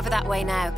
over that way now.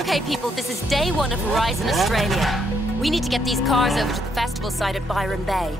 Okay, people, this is day one of Horizon Australia. We need to get these cars over to the festival site at Byron Bay.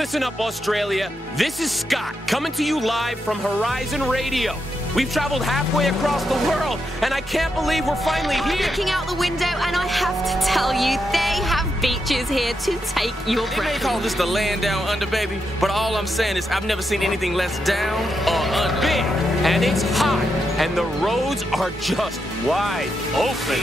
Listen up, Australia. This is Scott coming to you live from Horizon Radio. We've traveled halfway across the world, and I can't believe we're finally I'm here. looking out the window, and I have to tell you, they have beaches here to take your breath. They may breath. call this the land down under, baby, but all I'm saying is I've never seen anything less down or under. Big, and it's hot, and the roads are just wide open.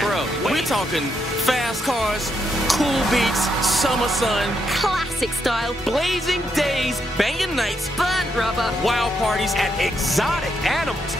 Bro, we're talking fast cars, cool beats, summer sun, Classic style, Blazing days, banging nights, burnt rubber. wild parties, and exotic animals.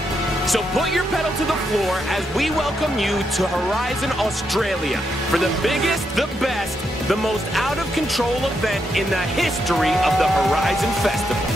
So put your pedal to the floor as we welcome you to Horizon Australia for the biggest, the best, the most out of control event in the history of the Horizon Festival.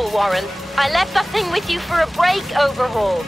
Overhaul, Warren. I left that thing with you for a brake overhaul.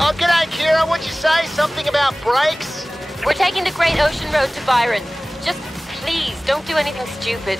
Oh, g'day, Kira, what'd you say? Something about brakes? We're taking the Great Ocean Road to Byron. Just please, don't do anything stupid.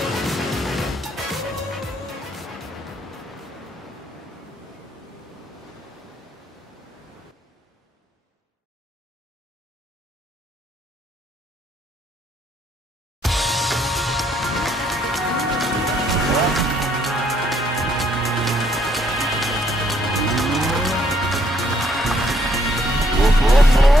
more.